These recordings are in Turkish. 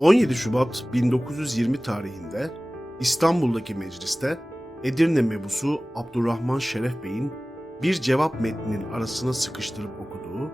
17 Şubat 1920 tarihinde İstanbul'daki mecliste Edirne mebusu Abdurrahman Şeref Bey'in bir cevap metninin arasına sıkıştırıp okuduğu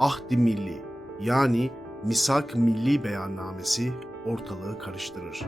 Ahdi Milli yani Misak Milli beyannamesi ortalığı karıştırır.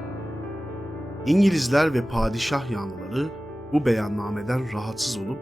İngilizler ve padişah yanlıları bu beyannameden rahatsız olup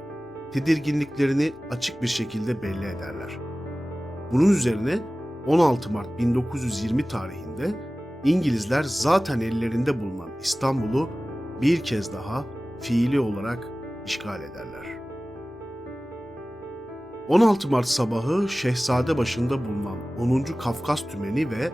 tedirginliklerini açık bir şekilde belli ederler. Bunun üzerine 16 Mart 1920 tarihinde İngilizler zaten ellerinde bulunan İstanbul'u bir kez daha fiili olarak işgal ederler. 16 Mart sabahı Şehzade başında bulunan 10. Kafkas Tümeni ve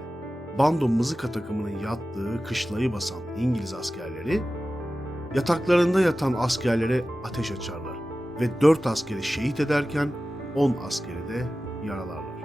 Bando Mızıka takımının yattığı kışlayı basan İngiliz askerleri yataklarında yatan askerlere ateş açarlar ve 4 askeri şehit ederken 10 askeri de yaralarlar.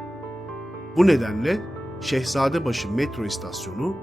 Bu nedenle Şehzadebaşı metro istasyonu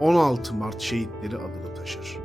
16 Mart şehitleri adını taşır.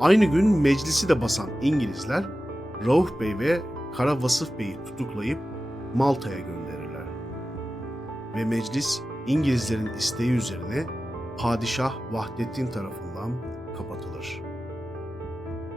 Aynı gün meclisi de basan İngilizler Rauf Bey ve Kara Vasıf Bey'i tutuklayıp Malta'ya gönderirler. Ve meclis İngilizlerin isteği üzerine Padişah Vahdettin tarafından kapatılır.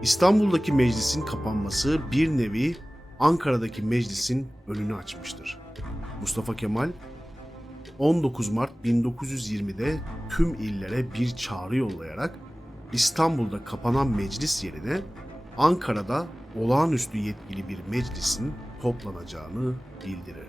İstanbul'daki meclisin kapanması bir nevi Ankara'daki meclisin önünü açmıştır. Mustafa Kemal 19 Mart 1920'de tüm illere bir çağrı yollayarak İstanbul'da kapanan meclis yerine Ankara'da olağanüstü yetkili bir meclisin toplanacağını bildirir.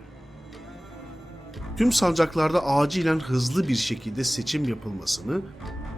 Tüm sancaklarda acilen hızlı bir şekilde seçim yapılmasını,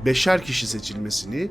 beşer kişi seçilmesini,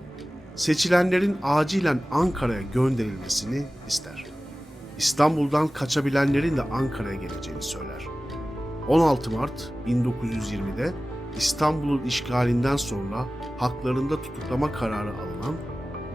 seçilenlerin acilen Ankara'ya gönderilmesini ister. İstanbul'dan kaçabilenlerin de Ankara'ya geleceğini söyler. 16 Mart 1920'de İstanbul'un işgalinden sonra haklarında tutuklama kararı alınan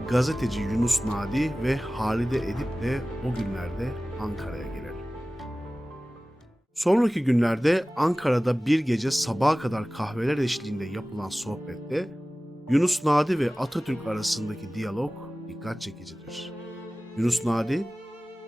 gazeteci Yunus Nadi ve Halide Edip de o günlerde Ankara'ya gelir. Sonraki günlerde Ankara'da bir gece sabaha kadar kahveler eşliğinde yapılan sohbette Yunus Nadi ve Atatürk arasındaki diyalog dikkat çekicidir. Yunus Nadi,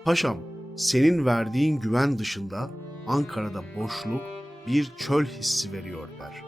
Paşam senin verdiğin güven dışında Ankara'da boşluk bir çöl hissi veriyor der.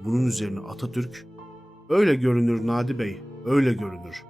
Bunun üzerine Atatürk, öyle görünür Nadi Bey, öyle görünür.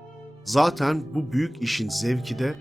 Zaten bu büyük işin zevki de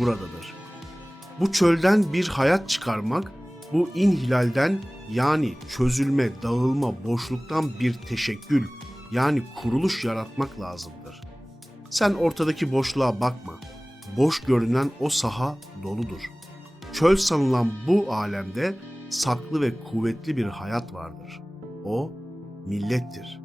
buradadır. Bu çölden bir hayat çıkarmak, bu inhilalden yani çözülme, dağılma, boşluktan bir teşekkül yani kuruluş yaratmak lazımdır. Sen ortadaki boşluğa bakma. Boş görünen o saha doludur. Çöl sanılan bu alemde saklı ve kuvvetli bir hayat vardır. O millettir.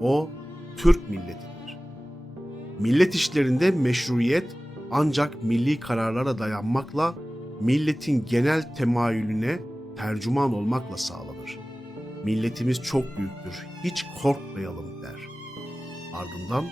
O Türk milletidir. Millet işlerinde meşruiyet ancak milli kararlara dayanmakla milletin genel temayülüne tercüman olmakla sağlanır. Milletimiz çok büyüktür, hiç korkmayalım der. Ardından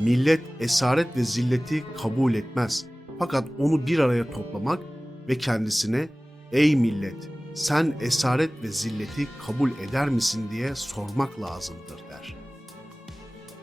millet esaret ve zilleti kabul etmez. Fakat onu bir araya toplamak ve kendisine ey millet sen esaret ve zilleti kabul eder misin diye sormak lazımdır der.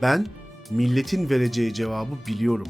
Ben milletin vereceği cevabı biliyorum.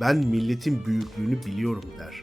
Ben milletin büyüklüğünü biliyorum der.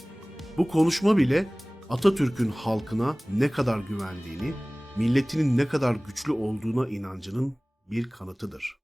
Bu konuşma bile Atatürk'ün halkına ne kadar güvendiğini, milletinin ne kadar güçlü olduğuna inancının bir kanıtıdır.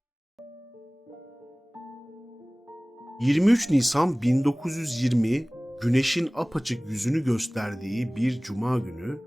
23 Nisan 1920 güneşin apaçık yüzünü gösterdiği bir cuma günü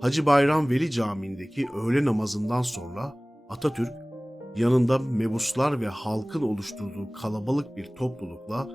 Hacı Bayram Veli Camii'ndeki öğle namazından sonra Atatürk yanında mebuslar ve halkın oluşturduğu kalabalık bir toplulukla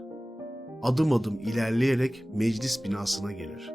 adım adım ilerleyerek meclis binasına gelir.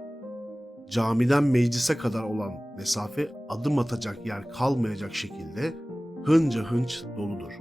Camiden meclise kadar olan mesafe adım atacak yer kalmayacak şekilde hınca hınç doludur.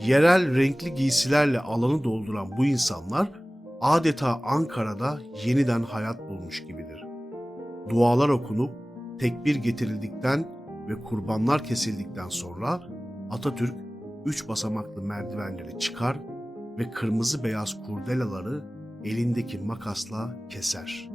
Yerel renkli giysilerle alanı dolduran bu insanlar adeta Ankara'da yeniden hayat bulmuş gibidir. Dualar okunup tekbir getirildikten ve kurbanlar kesildikten sonra Atatürk üç basamaklı merdivenleri çıkar ve kırmızı beyaz kurdelaları elindeki makasla keser.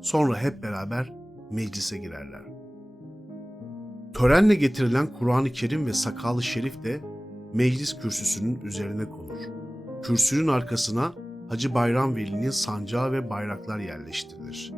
Sonra hep beraber meclise girerler. Törenle getirilen Kur'an-ı Kerim ve sakalı şerif de meclis kürsüsünün üzerine konur. Kürsünün arkasına Hacı Bayram Veli'nin sancağı ve bayraklar yerleştirilir.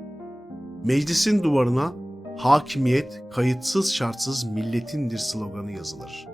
Meclisin duvarına hakimiyet kayıtsız şartsız milletindir sloganı yazılır.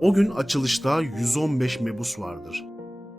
O gün açılışta 115 mebus vardır.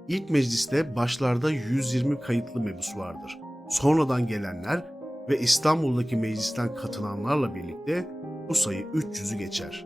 İlk mecliste başlarda 120 kayıtlı mebus vardır. Sonradan gelenler ve İstanbul'daki meclisten katılanlarla birlikte bu sayı 300'ü geçer.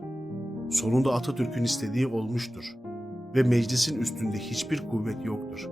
Sonunda Atatürk'ün istediği olmuştur ve meclisin üstünde hiçbir kuvvet yoktur.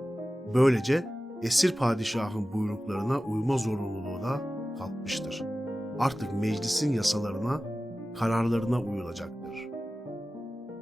Böylece esir padişahın buyruklarına uyma zorunluluğu da kalkmıştır. Artık meclisin yasalarına, kararlarına uyulacaktır.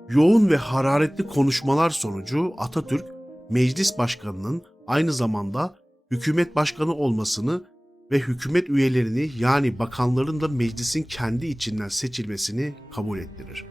Yoğun ve hararetli konuşmalar sonucu Atatürk, meclis başkanının aynı zamanda hükümet başkanı olmasını ve hükümet üyelerini yani bakanların da meclisin kendi içinden seçilmesini kabul ettirir.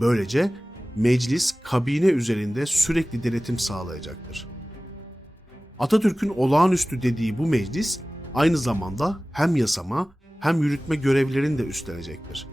Böylece meclis kabine üzerinde sürekli denetim sağlayacaktır. Atatürk'ün olağanüstü dediği bu meclis aynı zamanda hem yasama hem yürütme görevlerini de üstlenecektir.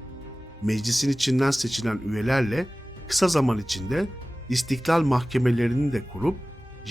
Meclisin içinden seçilen üyelerle kısa zaman içinde istiklal mahkemelerini de kurup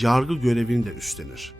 yargı görevini de üstlenir.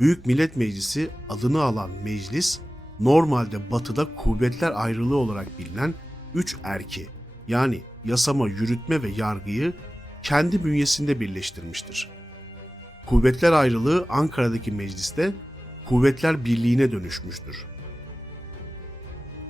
Büyük Millet Meclisi adını alan meclis normalde batıda kuvvetler ayrılığı olarak bilinen üç erki yani yasama, yürütme ve yargıyı kendi bünyesinde birleştirmiştir. Kuvvetler ayrılığı Ankara'daki mecliste Kuvvetler Birliği'ne dönüşmüştür.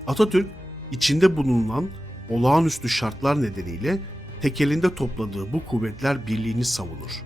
Atatürk içinde bulunan olağanüstü şartlar nedeniyle tekelinde topladığı bu kuvvetler birliğini savunur.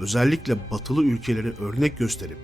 Özellikle batılı ülkeleri örnek gösterip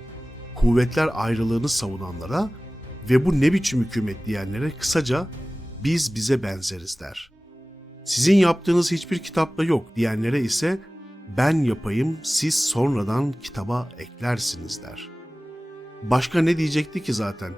kuvvetler ayrılığını savunanlara ve bu ne biçim hükümet diyenlere kısaca biz bize benzeriz der. Sizin yaptığınız hiçbir kitapta yok diyenlere ise ben yapayım siz sonradan kitaba eklersiniz der. Başka ne diyecekti ki zaten?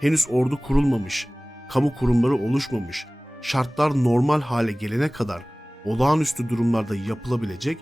Henüz ordu kurulmamış, kamu kurumları oluşmamış, şartlar normal hale gelene kadar olağanüstü durumlarda yapılabilecek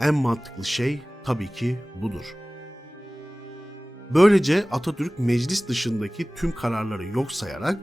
en mantıklı şey tabii ki budur. Böylece Atatürk meclis dışındaki tüm kararları yok sayarak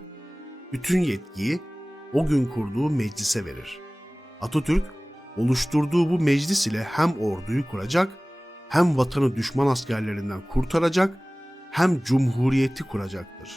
bütün yetkiyi o gün kurduğu meclise verir. Atatürk oluşturduğu bu meclis ile hem orduyu kuracak, hem vatanı düşman askerlerinden kurtaracak, hem cumhuriyeti kuracaktır.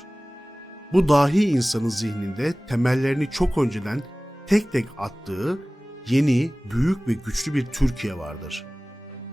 Bu dahi insanın zihninde temellerini çok önceden tek tek attığı yeni, büyük ve güçlü bir Türkiye vardır.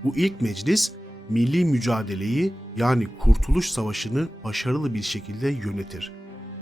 Bu ilk meclis milli mücadeleyi yani Kurtuluş Savaşı'nı başarılı bir şekilde yönetir.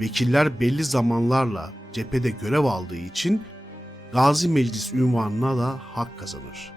Vekiller belli zamanlarla cephede görev aldığı için Gazi Meclis ünvanına da hak kazanır.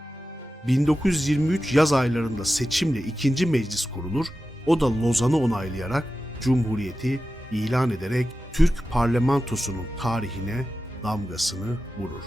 1923 yaz aylarında seçimle ikinci meclis kurulur, o da Lozan'ı onaylayarak Cumhuriyeti ilan ederek Türk parlamentosunun tarihine damgasını vurur.